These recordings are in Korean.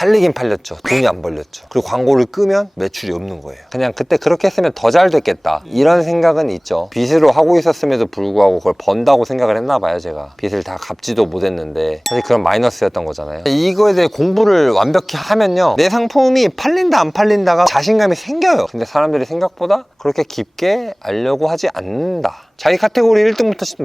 팔리긴 팔렸죠. 돈이 안 벌렸죠. 그리고 광고를 끄면 매출이 없는 거예요. 그냥 그때 그렇게 했으면 더 잘 됐겠다. 이런 생각은 있죠. 빚으로 하고 있었음에도 불구하고 그걸 번다고 생각을 했나 봐요, 제가. 빚을 다 갚지도 못했는데 사실 그런 마이너스였던 거잖아요. 이거에 대해 공부를 완벽히 하면요. 내 상품이 팔린다 안 팔린다가 자신감이 생겨요. 근데 사람들이 생각보다 그렇게 깊게 알려고 하지 않는다. 자기 카테고리 1등부터 10등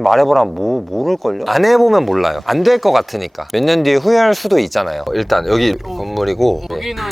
말해보라면 뭐, 모를걸요? 안 해보면 몰라요. 안 될 것 같으니까. 몇 년 뒤에 후회할 수도 있잖아요. 일단 여기 건물이고. 네. 여기는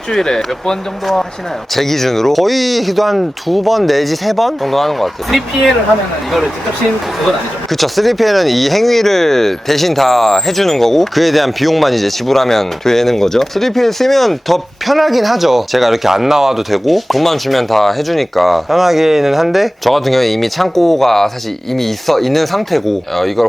일주일에 몇 번 정도 하시나요? 제 기준으로 거의 한 두 번 내지 세 번 정도 하는 것 같아요. 3PL을 하면은 이거를 직접 신고 그건 아니죠? 그쵸 3PL은 이 행위를 대신 다 해주는 거고 그에 대한 비용만 이제 지불하면 되는 거죠 3PL 쓰면 더 편하긴 하죠 제가 이렇게 안 나와도 되고 돈만 주면 다 해주니까 편하기는 한데 저 같은 경우에 이미 창고가 사실 이미 있어 있는 상태고 어, 이걸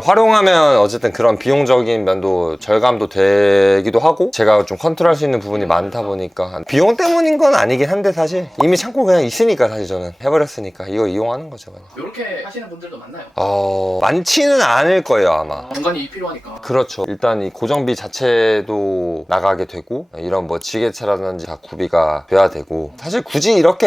활용하면 어쨌든 그런 비용적인 면도 절감도 되기도 하고 제가 좀 컨트롤할 수 있는 부분이 많다 보니까 비용 때문인 건 아니긴 한데 사실 이미 창고 그냥 있으니까 사실 저는 해버렸으니까 이거 이용하는 거죠 그냥 이렇게 하시는 분들도 많나요? 어 많지는 않을 거예요 아마 아, 공간이 필요하니까 그렇죠. 일단 이 고정비 자체도 나가게 되고 이런 뭐 지게차라든지 다 구비가 돼야 되고 사실 굳이 이렇게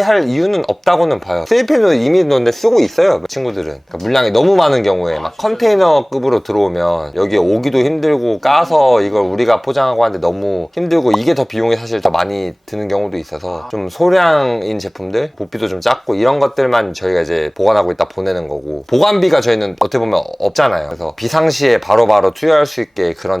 할 이유는 없다고는 봐요. 세이펜은 이미 근데 쓰고 있어요. 친구들은 그러니까 물량이 너무 많은 경우에 막 컨테이너급으로 들어오면 여기 오기도 힘들고 까서 이걸 우리가 포장하고 하는데 너무 힘들고 이게 더 비용이 사실 더 많이 드는 경우도 있어서 좀 소량인 제품들 부피도 좀 작고 이런 것들만 저희가 이제 보관하고 있다 보내는 거고 보관비가 저희는 어떻게 보면 없잖아요. 그래서 비상시에 바로바로 투여할 수 있게 그런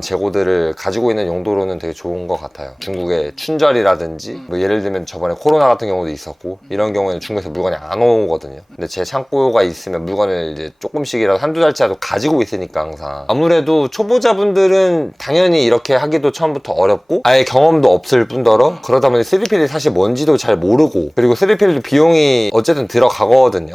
재고들을 가지고 있는 용도로는 되게 좋은 것 같아요. 중국의 춘절이라든지 뭐 예를 들면 저번에 코로나 같은 경우도 있었고 이런 경우에는 중국에서 물건이 안 오거든요. 근데 제 창고가 있으면 물건을 이제 조금씩이라도 한두 달치라도 가지고 있으니까 항상 아무래도 초보자분들은 당연히 이렇게 하기도 처음부터 어렵고 아예 경험도 없을 뿐더러 그러다 보니 3PL이 사실 뭔지도 잘 모르고 그리고 3PL도 비용이 어쨌든 들어가거든요.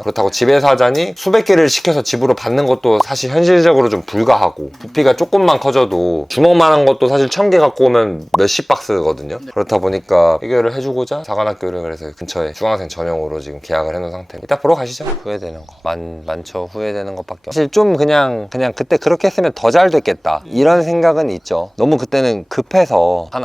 그렇다고 집에서 하자니 수백 개를 시켜서 집으로 받는 것도 사실 현실적으로 좀 불가하고 부피가 조금만 커져도 주먹만한 것도 사실 천 개 갖고 오면 몇십 박스거든요. 그렇다 보니까 해결을 해주고자 사관학교를 그래서 근처에 중학생 전용으로 지금 계약을 해놓은 상태입니다. 이따 보러 가시죠. 후회되는 거. 많, 많죠. 후회되는 것밖에 없 사실 좀 그냥 그냥 그때 그렇게 했으면 더 잘 됐겠다. 이런 생각은 있죠. 너무 그때는 급해서 한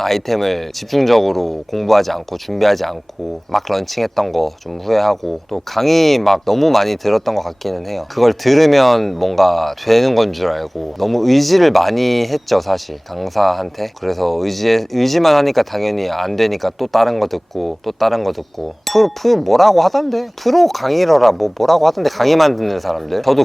아이템을 집중적으로 공부하지 않고 준비하지 않고 막 런칭했던 거 좀 후회하고 또 강의 막 너무 많이 들었던 것 같기는 해요. 그걸 들으면 뭔가 되는 건 줄 알고 너무 의지를 많이 했죠 사실. 강사한테. 그래서 의지 의지만 하니까 당연히 안 되니까 또 다른 거 듣고 또 다른 거 듣고. 프로 프로 뭐라고 하던데? 프로 강의러라 뭐 뭐라고 하던데? 강의만 듣는 사람들. 저도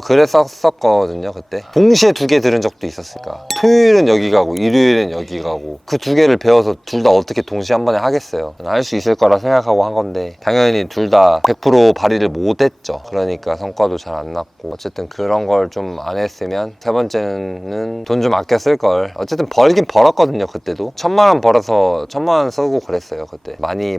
그랬었거든요 그때. 동시에 두 개 들은 적도 있었으니까. 토요일은 여기 가고 일요일은 여기 가고. 그 두 개를 배워서 둘 다 어떻게 동시에 한 번에 하겠어요. 할 수 있을 거라 생각하고 한 건데 당연히 둘 다 100% 발휘를 못했죠. 그러니까 성과도 잘 안 났고 어쨌든 그런 걸 좀 안 했으면 세 번째는 돈 좀 아껴 쓸 걸. 어쨌든 벌긴 벌었거든요 그때도. 천만 원 벌어서 천만 원 쓰고 그랬어요 그때. 많이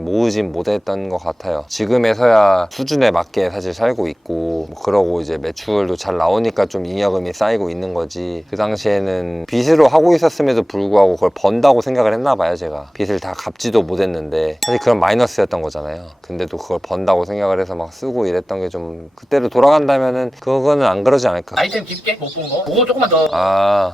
모으진 못했던 것 같아요. 지금에서야 수준에 맞게 사실 살고 있고 뭐 그러고 이제 매출도 잘 나오니까 좀 잉여금이 쌓이고 있는 거지. 그 당시에는 빚으로 하고 있었음에도 불구하고 그걸 번다고 생각을 했나 봐요 제가. 빚을 다 갚지도 못했는데 사실 그런 마이너스였던 거잖아요. 근데도 그걸 번다고 생각을 해서 막 쓰고 이랬던 게 좀 그때로 돌아간다면은 그거는 안 그러지 않을까? 아이템 깊게 못 본 거? 그거 조금만 더. 아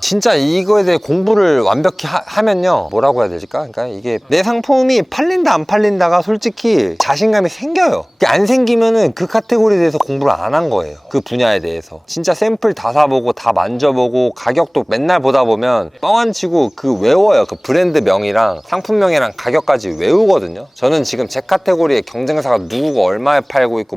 진짜 이거에 대해 공부를 완벽히 하, 면요. 뭐라고 해야 되지까? 그러니까 이게 내 상품이 팔린다 안 팔린다가 솔직히 자신감이 생겨요. 안 생기면은 그 카테고리에 대해서 공부를 안 한 거예요. 그 분야에 대해서. 진짜 샘플 다 사보고 다 만져보고 가격도 맨날 보다 보면 뻥 안 치고 그 외워요. 그 브랜드 명이랑 상품명이랑 가격까지 외우거든요. 저는 지금 제 카테고리에 경쟁사가 누구가 얼마에 팔고 있고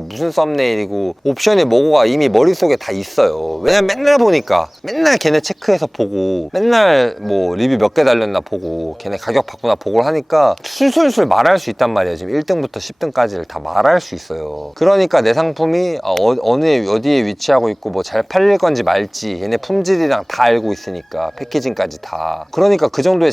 무슨 썸네일이고 옵션이 뭐고가 이미 머릿속에 다 있어요. 왜냐면 맨날 보니까 맨날 걔네 체크해서 보고 맨날 뭐 리뷰 몇 개 달렸나 보고 걔네 가격 바꾸나 보고 하니까 술술술 말할 수 있단 말이에요. 지금 1등부터 10등까지를 다 말할 수 있어요. 그러니까 내 상품이 어, 어느 어디에 위치하고 있고 뭐 잘 팔릴 건지 말지 얘네 품질이랑 다 알고 있으니까 패키징까지 다. 그러니까 그 정도의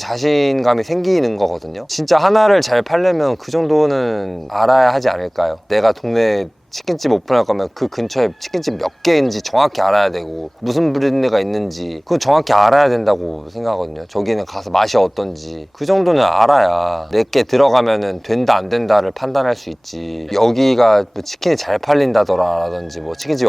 자신감이 생기는 거거든요. 진짜 하나 를 잘 팔려면 그 정도는 알아야 하지 않을까요? 내가 동네 치킨집 오픈할 거면 그 근처에 치킨집 몇 개인지 정확히 알아야 되고 무슨 브랜드가 있는지 그거 정확히 알아야 된다고 생각하거든요. 저기는 가서 맛이 어떤지 그 정도는 알아야 내게 들어가면은 된다 안 된다를 판단할 수 있지. 여기가 뭐 치킨이 잘 팔린다더라 라든지 뭐 치킨집이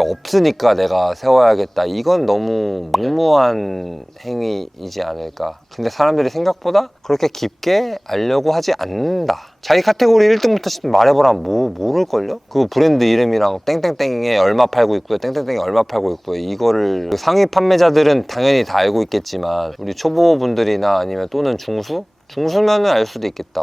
없으니까 내가 세워야겠다. 이건 너무 무모한 행위이지 않을까. 근데 사람들이 생각보다 그렇게 깊게 알려고 하지 않는다. 자기 카테고리 1등부터 10등 말해보라면 뭐, 모를걸요? 그 브랜드 이름이랑 땡땡땡에 얼마 팔고 있고요. 땡땡땡에 얼마 팔고 있고요. 이거를 그 상위 판매자들은 당연히 다 알고 있겠지만 우리 초보분들이나 아니면 또는 중수? 중수면은 알 수도 있겠다.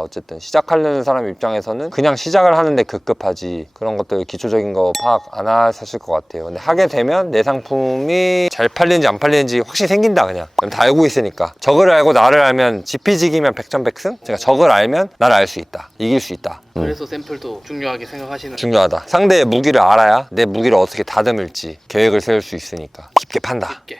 어쨌든 시작하려는 사람 입장에서는 그냥 시작을 하는데 급급하지 그런 것들 기초적인 거 파악 안 하셨을 것 같아요. 근데 하게 되면 내 상품이 잘 팔리는지 안 팔리는지 확실히 생긴다 그냥. 그럼 다 알고 있으니까. 적을 알고 나를 알면 지피지기면 백전백승. 제가 적을 알면 나를 알 수 있다. 이길 수 있다. 음. 그래서 샘플도 중요하게 생각하시는 중요하다. 상대의 무기를 알아야 내 무기를 어떻게 다듬을지 계획을 세울 수 있으니까 깊게 판다. 게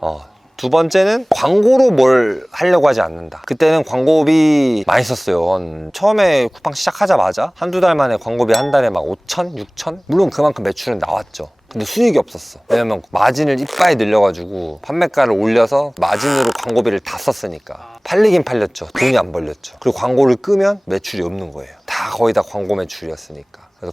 어. 두 번째는 광고로 뭘 하려고 하지 않는다. 그때는 광고비 많이 썼어요. 한 처음에 쿠팡 시작하자마자 한두 달 만에 광고비 한 달에 막 5천, 6천? 물론 그만큼 매출은 나왔죠. 근데 수익이 없었어. 왜냐면 마진을 이빠이 늘려가지고 판매가를 올려서 마진으로 광고비를 다 썼으니까. 팔리긴 팔렸죠. 돈이 안 벌렸죠. 그리고 광고를 끄면 매출이 없는 거예요. 다 거의 다 광고 매출이었으니까. 그래서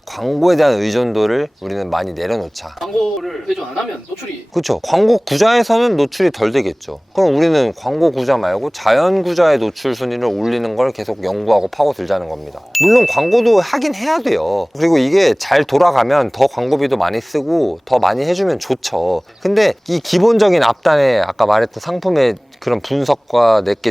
광고에 대한 의존도를 우리는 많이 내려놓자. 광고를 회전 안 하면 노출이 그렇죠. 광고 구자에서는 노출이 덜 되겠죠. 그럼 우리는 광고 구자 말고 자연 구자의 노출 순위를 올리는 걸 계속 연구하고 파고들자는 겁니다. 물론 광고도 하긴 해야 돼요. 그리고 이게 잘 돌아가면 더 광고비도 많이 쓰고 더 많이 해주면 좋죠. 근데 이 기본적인 앞단에 아까 말했던 상품의 그런 분석과 내게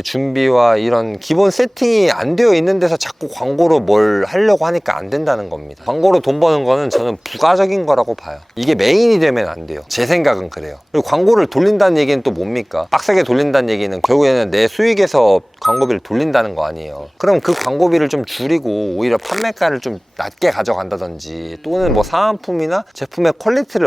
준비와 이런 기본 세팅이 안 되어 있는 데서 자꾸 광고로 뭘 하려고 하니까 안 된다는 겁니다. 광고로 돈 버는 거는 저는 부가적인 거라고 봐요. 이게 메인이 되면 안 돼요. 제 생각은 그래요. 그리고 광고를 돌린다는 얘기는 또 뭡니까? 빡세게 돌린다는 얘기는 결국에는 내 수익에서 광고비를 돌린다는 거 아니에요. 그럼 그 광고비를 좀 줄이고 오히려 판매가를 좀 낮게 가져간다든지 또는 뭐 사은품이나 제품의 퀄리티를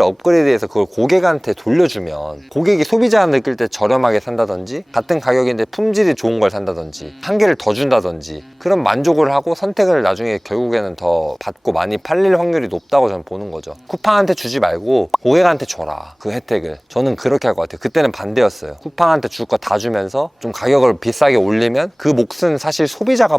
업그레이드해서 그걸 고객한테 돌려주면 고객이 소비자가 느낄 때 저렴하게 산다든지 같은 가격인데 품질이 좋은 걸 산다든지 한 개를 더 준다든지 그런 만족을 하고 선택을 나중에 결국에는 더 받고 많이 팔릴 확률이 높다고 저는 보는 거죠. 쿠팡한테 주지 말고 고객한테 줘라 그 혜택을 저는 그렇게 할 것 같아요. 그때는 반대였어요. 쿠팡한테 줄 거 다 주면서 좀 가격을 비싸게 올리면 그 몫은 사실 소비자가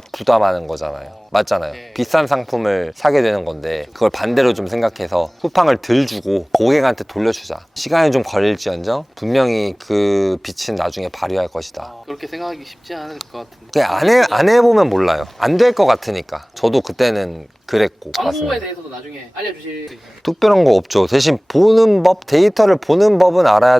부담하는 거잖아요. 맞잖아요. 네. 비싼 상품을 사게 되는 건데 그걸 반대로 좀 생각해서 쿠팡을 덜 주고 고객한테 돌려주자. 시간이 좀 걸릴지언정 분명히 그 빛은 나중에 발 휘할 것이다. 아, 그렇게 생각하기 쉽지 않을 것 같은데 그냥 안, 해, 안 해보면 몰라요. 안 될 것 같으니까. 저도 그때는 그랬고. 맞습니다. 대해서도 나중에 알려주실 수 있나요? 특별한 거 없죠. 대신 보는 법, 데이터를 보는 법은 알아야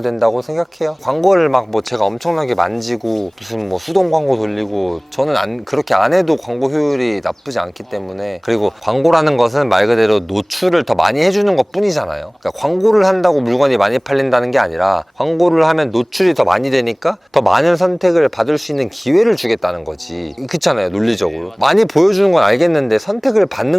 된다고 생각해요. 광고를 막 뭐 제가 엄청나게 만지고 무슨 뭐 수동 광고 돌리고 저는 안, 그렇게 안 해도 광고 효율이 나쁘지 않기 때문에 그리고 광고라는 것은 말 그대로 노출을 더 많이 해주는 것 뿐이잖아요. 그러니까 광고를 한다고 물건이 많이 팔린다는 게 아니라 광고를 하면 노출이 더 많이 되니까 더 많은 선택을 받을 수 있는 기회를 주겠다는 거지. 그렇잖아요. 논리적으로. 많이 보여주는 건 알겠는데 선택을 받는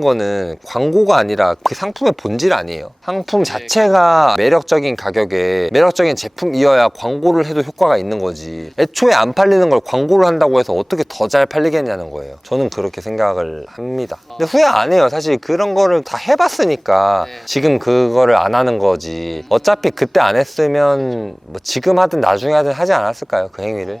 거는 광고가 아니라 그 상품의 본질 아니에요. 상품 자체가 매력적인 가격에 매력적인 제품이어야 광고를 해도 효과가 있는 거지. 애초에 안 팔리는 걸 광고를 한다고 해서 어떻게 더 잘 팔리겠냐는 거예요. 저는 그렇게 생각을 합니다. 근데 후회 안 해요. 사실 그런 거를 다 해봤으니까 네. 지금 그거를 안 하는 거지. 어차피 그때 안 했으면 뭐 지금 하든 나중에 하든 하지 않았을까요? 그 행위를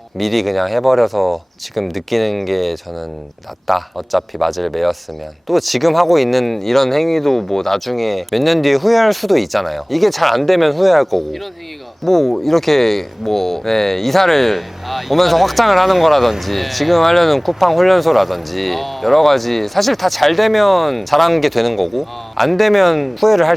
미리 그냥 해버려서 지금 느끼는 게 저는 낫다. 어차피 맞을 매였으면 또 지금 하고 있는 이런 행위도 뭐 나중에 몇 년 뒤에 후회할 수도 있잖아요. 이게 잘 안 되면 후회할 거고. 이런 행위가 뭐 이렇게 뭐 네, 이사를 아, 오면서 이사를- 확장을 하는 거라든지 네. 지금 하려는 쿠팡 훈련소라든지 어. 여러 가지 사실 다 잘 되면 잘한 게 되는 거고 어. 안 되면 후회를 할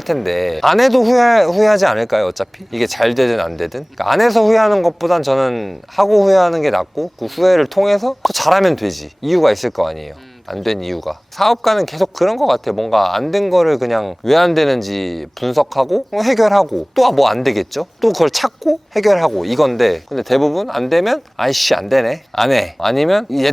텐데 안 해도 후회, 후회하지 않을까요 어차피 이게 잘 되든 안 되든 그러니까 안 해서 후회하는 것보단 저는 하고 후회하는 게 낫고 그 후회를 통해서 더 잘하면 되지 이유가 있을 거 아니에요 음. 안된 이유가 사업가는 계속 그런 것 같아요 뭔가 안 된 거를 그냥 왜 안 되는지 분석하고 어, 해결하고 또 뭐 안 되겠죠 또 그걸 찾고 해결하고 이건데 근데 대부분 안 되면 아이씨 안 되네 안 해 아니면 얘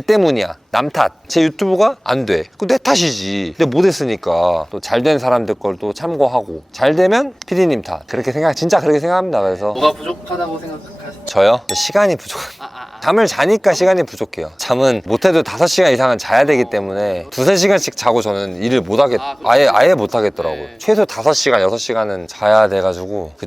때문이야 남 탓. 제 유튜브가 안 돼. 그 내 탓이지. 근데 못했으니까 또 잘 된 사람들 걸 또 참고하고 잘 되면 PD님 탓. 그렇게 생각, 진짜 그렇게 생각합니다. 그래서 뭐가 부족하다고 생각하세요? 저요? 시간이 부족. 아, 아, 아. 잠을 자니까 시간이 부족해요. 잠은 못해도 5시간 이상은 자야 되기 때문에 두세 시간 씩 자고 저는 일을 못 하겠, 아, 그렇죠. 아예, 아예 못 하겠더라고요. 네. 최소 5시간, 6시간은 자야 돼 가지고 그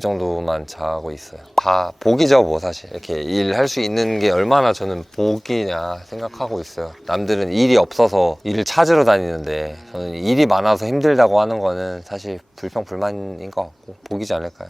정도만 자고 있어요. 다 복이죠, 뭐 사실. 이렇게 일할 수 있는 게 얼마나 저는 복이냐 생각하고 있어요. 남들은 일이 없어서 일을 찾으러 다니는데 저는 일이 많아서 힘들다고 하는 거는 사실 불평불만인 것 같고 복이지 않을까요?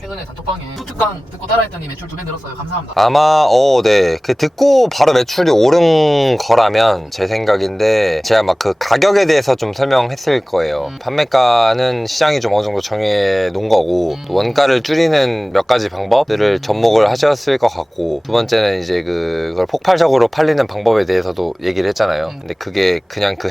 최근에 단톡방에 툭툭강 듣고 따라했더니 매출 두 배 늘었어요. 감사합니다. 아마 어, 네. 그 듣고 바로 매출이 오른 거라면 제 생각인데 제가 막 그 가격에 대해서 좀 설명했을 거예요. 음. 판매가는 시장이 좀 어느 정도 정해 놓은 거고 음. 또 원가를 줄이는 몇 가지 방법들을 접목을 하셨을 것 같고 두 번째는 이제 그걸 폭발적으로 팔리는 방법에 대해서도 얘기를 했잖아요. 음. 근데 그게 그냥 그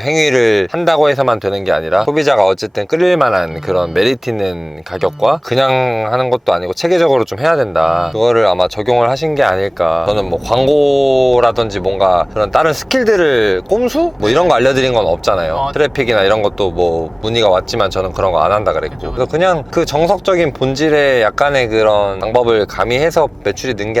행위를 한다고 해서만 되는 게 아니라 소비자가 어쨌든 끌릴 만한 그런 메리트 있는 가격과 그냥 하는 것도 아니고 체계적으로 좀 해야 된다. 그거를 아마 적용을 하신 게 아닐까. 저는 뭐 광고라든지 뭔가 그런 다른 스킬들을 꼼수? 뭐 이런 거 알려드린 건 없 잖아요. 어. 트래픽이나 이런 것도 뭐 문의가 왔지만 저는 그런 거 안 한다 그랬고. 그쵸, 그래서 그냥 그 정석적인 본질의 약간의 그런 방법을 가미해서 매출이 는 게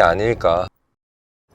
아닐까.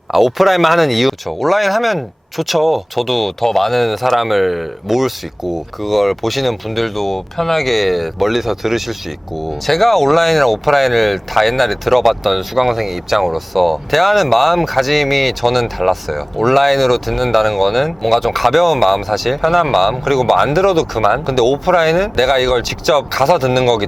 아, 오프라인만 하는 이유. 그렇죠. 온라인 하면 좋죠. 저도 더 많은 사람을 모을 수 있고, 그걸 보시는 분들도 편하게 멀리서 들으실 수 있고, 제가 온라인이랑 오프라인을 다 옛날에 들어봤던 수강생의 입장으로서, 대하는 마음가짐이 저는 달랐어요. 온라인으로 듣는다는 거는 뭔가 좀 가벼운 마음 사실, 편한 마음, 그리고 뭐 안 들어도 그만. 근데 오프라인은 내가 이걸 직접 가서 듣는 거기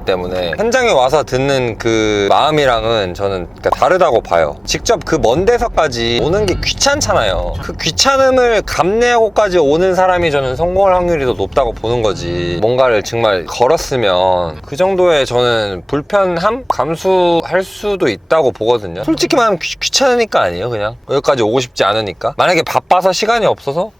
때문에, 현장에 와서 듣는 그 마음이랑은 저는 그러니까 다르다고 봐요. 직접 그 먼 데서까지 오는 게 귀찮잖아요. 그 귀찮 음을 감내하고까지 오는 사람이 저는 성공할 확률이 더 높다고 보는 거지. 뭔가를 정말 걸었으면 그 정도의 저는 불편함 감수할 수도 있다고 보거든요. 솔직히 말하면 귀, 귀찮으니까 아니에요, 그냥. 여기까지 오고 싶지 않으니까. 만약에 바빠서 시간이 없어서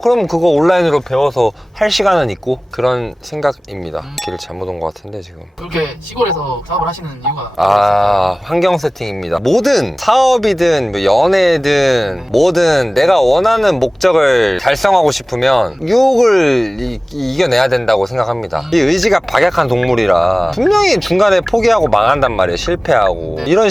그럼 그거 온라인으로 배워서 할 시간은 있고 그런 생각입니다. 길을 잘못 온 것 같은데 지금. 그렇게 시골에서 사업을 하시는 이유가 아 환경 세팅입니다 모든 사업이든 뭐 연애든 뭐든 내가 원하는 목적을 달성하고 싶으면 유혹을 이, 겨내야 된다고 생각합니다 이 의지가 박약한 동물이라 분명히 중간에 포기하고 망한단 말이에요 실패하고 네. 이런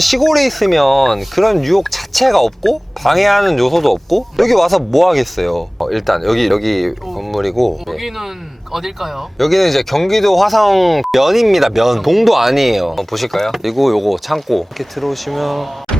시골에 있으면 그런 유혹 자체가 없고 방해하는 요소도 없고 여기 와서 뭐 하겠어요 어, 일단 여기 여기 오. 건물이고 네. 여기는 어딜까요? 여기는 이제 경기도 화성 면입니다 면 동도 아니에요 한번 보실까요? 그리고 요거 창고 이렇게 들어오시면